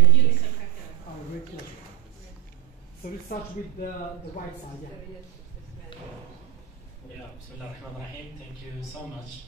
Oh, great pleasure. So let's start with the, the right side. Yeah. Yeah, Bismillah ar-Rahman ar-Rahim. Thank you so much.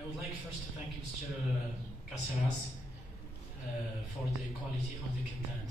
I would like first to thank Mr. Qasserras uh, for the quality of the content.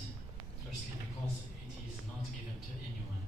Firstly, because it is not given to anyone.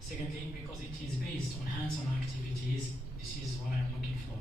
Secondly, because it is based on hands-on activities. This is what I'm looking for.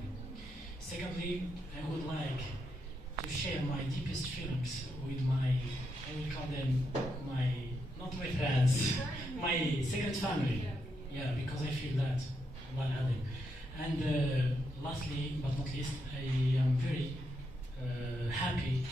Secondly, I would like to share my deepest feelings with my, I will call them my, not my friends, my second family. Yeah, because I feel that while having. And uh, lastly, but not least, I am very uh, happy.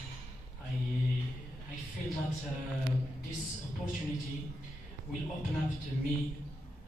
I, I feel that uh, this opportunity will open up to me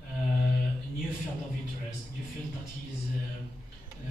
uh, a new field of interest, new field that is uh, uh,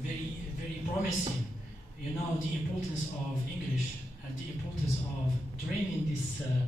very, very promising. You know the importance of English and the importance of training this uh,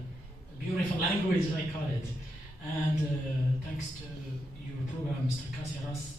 beautiful language, I call it. And uh, thanks to your program, Mr. Qasserras,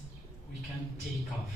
we can take off.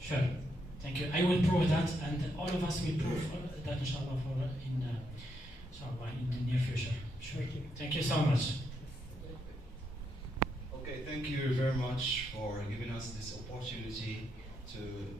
Sure. Thank you. I will prove that, and all of us will prove that, inshallah, for in, uh, inshallah, in the near future. Sure. Thank you. Thank you so much. Okay, thank you very much for giving us this opportunity to uh,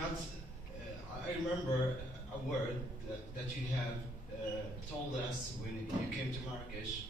not. Uh, I remember a word that, that you have uh, told us when you came to Marrakesh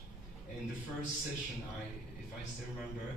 in the first session. I, if I still remember,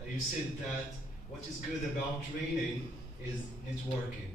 uh, you said that what is good about training is networking.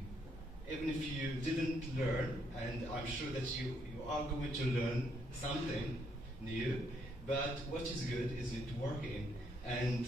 Even if you didn't learn, and I'm sure that you, you are going to learn something new, but what is good is networking, and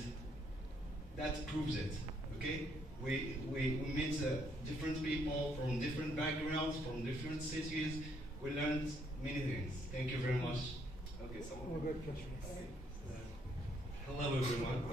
that proves it. Okay, we we, we meet uh, different people from different backgrounds, from different cities. We learned many things. Thank you very much. Okay, someone. great pleasure. Hello everyone.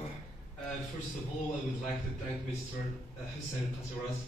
Uh, first of all, I would like to thank Mr. uh, Hussein Qasserras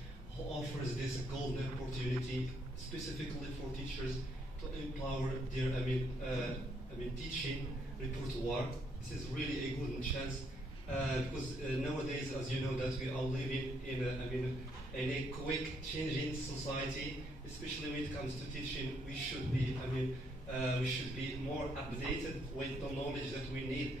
who offers this golden opportunity specifically for teachers to empower their I mean, uh, I mean teaching repertoire. This is really a golden chance uh, because uh, nowadays, as you know, that we are living in a, I mean, in a quick changing society, especially when it comes to teaching. We should be, I mean, uh, we should be more updated with the knowledge that we need,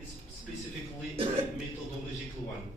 is specifically methodological one.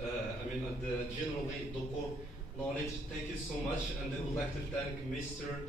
Uh, I mean, the, generally the core knowledge. Thank you so much, and I would like to thank Mr.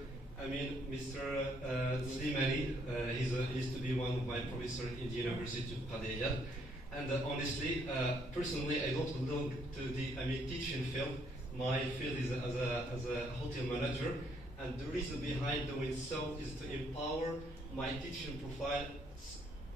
I mean, Mr. Uh, Slimani. Uh, he's a, he used to be one of my professors in the University of Cadi Ayyad. And uh, honestly, uh, personally, I don't belong to the I mean teaching field. My field is as a, as a hotel manager, and the reason behind doing so is to empower my teaching profile.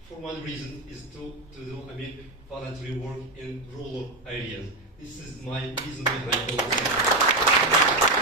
For one reason is to, to do I mean voluntary work in rural areas. This is my reason behind doing so.